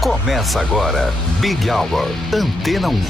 Começa agora, Big Hour, Antena 1.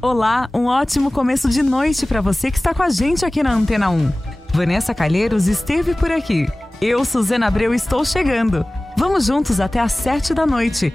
Olá, um ótimo começo de noite para você que está com a gente aqui na Antena 1. Vanessa Calheiros esteve por aqui. Eu, Suzana Abreu, estou chegando. Vamos juntos até às sete da noite.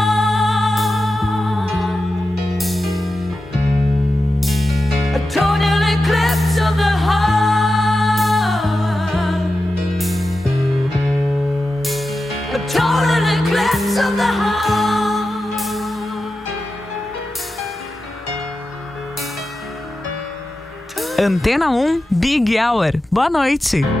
Big Hour. Boa noite.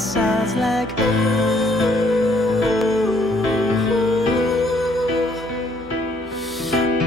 Sounds like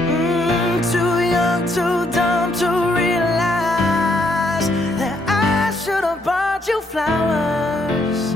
Mm, too young, too dumb to realize that I should have bought you flowers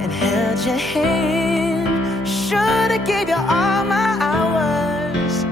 and held your hand. Should have gave you all my hours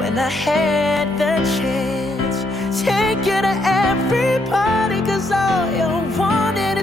when I had the chance. Take you to every party, cause all you wanted to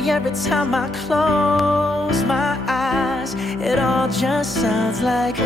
me every time I close my eyes. It all just sounds like.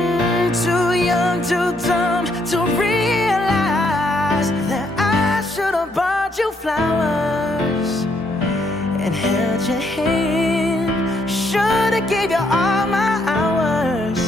Mm, too young, too dumb to realize that I should have bought you flowers and held your hand. Should have gave you all my hours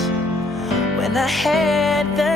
when I had the chance. Take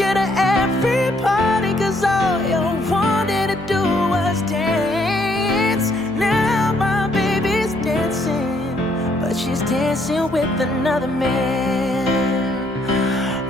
you to every party, cause all you wanted to do was dance. Now my baby's dancing, but she's dancing with another man.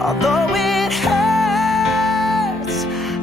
Although it hurts,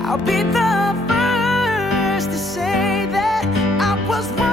I'll be the first to say that I was wrong.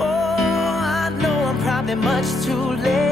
Oh, I know I'm probably much too late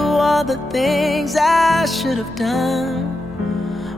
All the things I should have done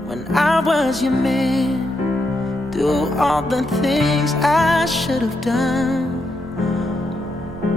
when I was your man. Do all the things I should have done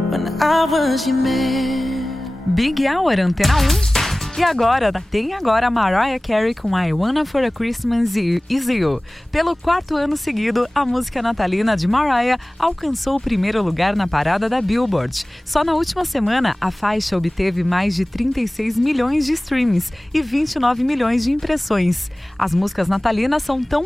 when I was your man. Big Hour Antena 1. Um. E agora, tem agora Mariah Carey com I Wanna For a Christmas Is You. Pelo quarto ano seguido, a música natalina de Mariah alcançou o primeiro lugar na parada da Billboard. Só na última semana, a faixa obteve mais de 36 milhões de streams e 29 milhões de impressões. As músicas natalinas são tão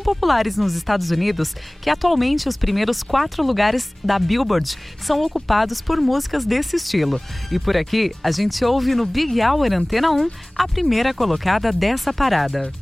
populares nos Estados Unidos que atualmente os primeiros quatro lugares da Billboard são ocupados por músicas desse estilo. E por aqui, a gente ouve no Big Hour Antena 1 a primeira colocada dessa parada.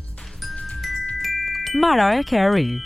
Mariah Carey.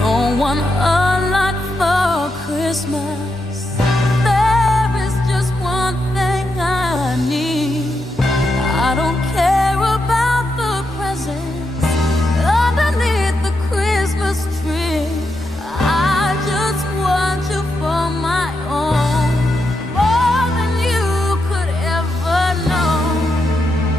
Don't want a lot for Christmas.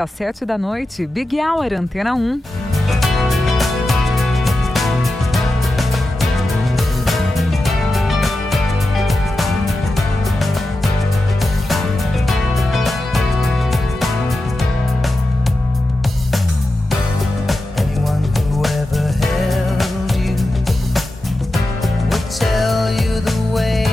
às 7 da noite. Big Hour Antena 1.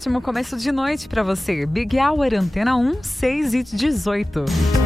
ótimo começo de noite para você. Big Hour Antena 1, 6 e 18.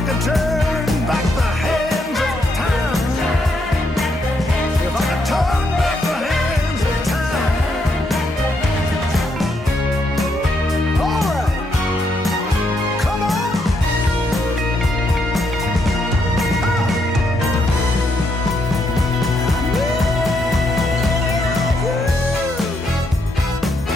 like a turn.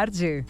tarde.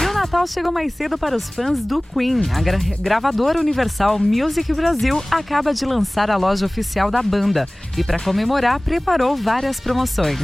E o Natal chegou mais cedo para os fãs do Queen. A gra gravadora Universal Music Brasil acaba de lançar a loja oficial da banda e, para comemorar, preparou várias promoções.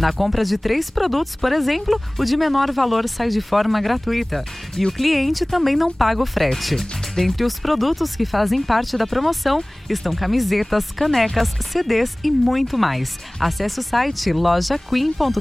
Na compra de três produtos, por exemplo, o de menor valor sai de forma gratuita e o cliente também não paga o frete. Dentre os produtos que fazem parte da promoção estão camisetas, canecas, CDs e muito mais. Acesse o site lojaqueen.com.br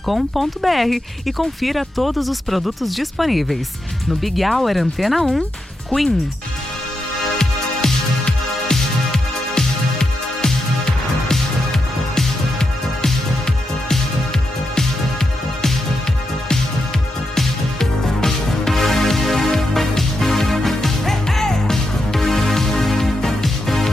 e confira todos os produtos disponíveis. No Big Hour Antena 1, Queen.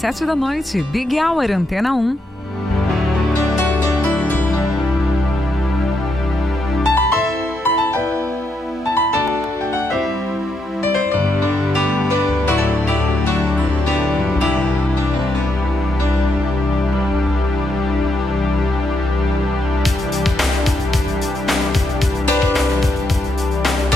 sete da noite, Big Hour Antena 1.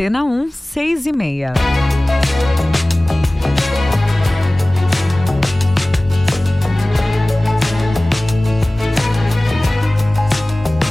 Antena 1, 6 e meia.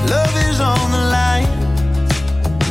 Love is on the line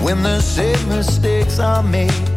when the same mistakes are made.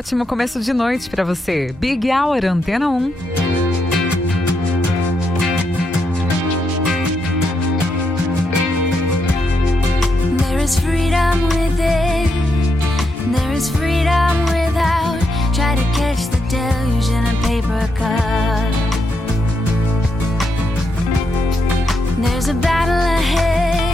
ótimo começo de noite para você. Big Hour Antena 1.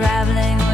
traveling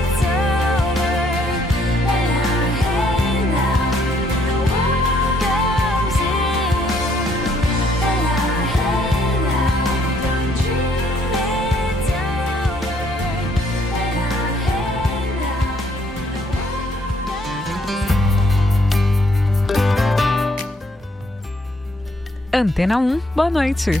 Antena 1, boa noite.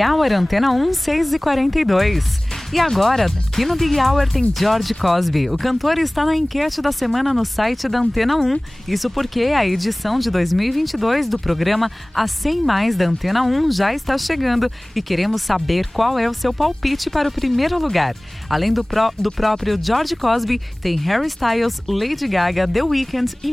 Big Hour Antena 1, 6 e 42. E agora, aqui no Big Hour tem George Cosby. O cantor está na enquete da semana no site da Antena 1. Isso porque a edição de 2022 do programa A 100 Mais da Antena 1 já está chegando e queremos saber qual é o seu palpite para o primeiro lugar. Além do, pró do próprio George Cosby, tem Harry Styles, Lady Gaga, The Weeknd e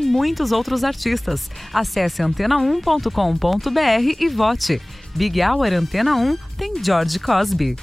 muitos outros artistas. Acesse antena1.com.br e vote. Big Hour Antena 1 tem George Cosby.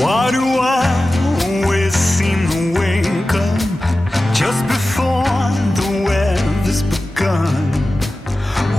Why do I always seem to wake up just before the weather's begun?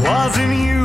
Wasn't you?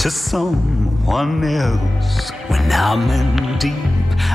to someone else. When I'm in deep,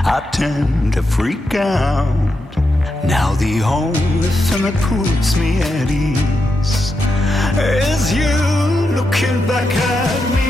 I tend to freak out. Now the only thing that puts me at ease is you looking back at me.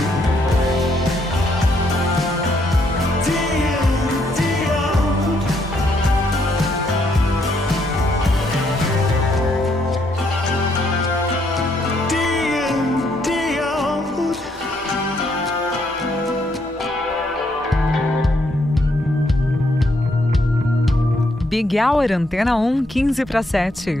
Big Hour Antena 1, 15 para 7.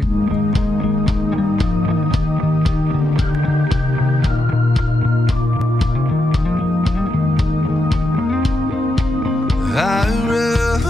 I run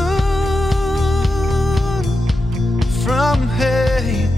from hate.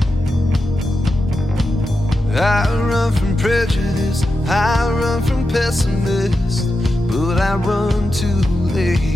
I run from prejudice. I run from pessimists. But I run too late.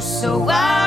so I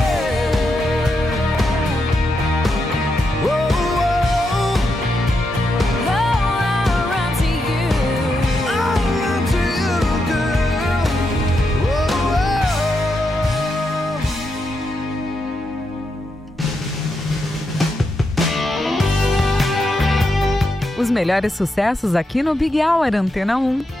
melhores sucessos aqui no Big Hour Antena 1.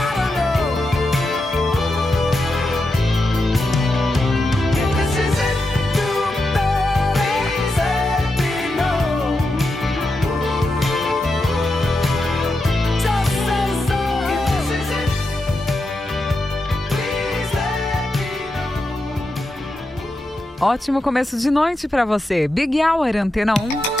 ótimo começo de noite para você. Big Hour Antena 1.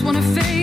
Just wanna fade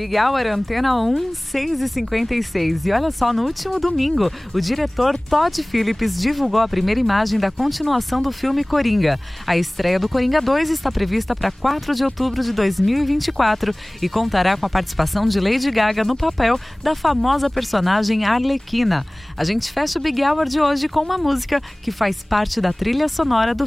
Big Hour Antena 1, 6 e 56 E olha só, no último domingo, o diretor Todd Phillips divulgou a primeira imagem da continuação do filme Coringa. A estreia do Coringa 2 está prevista para 4 de outubro de 2024 e contará com a participação de Lady Gaga no papel da famosa personagem Arlequina. A gente fecha o Big Hour de hoje com uma música que faz parte da trilha sonora do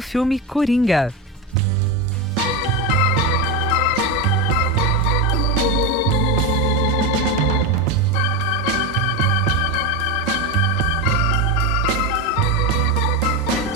filme Coringa.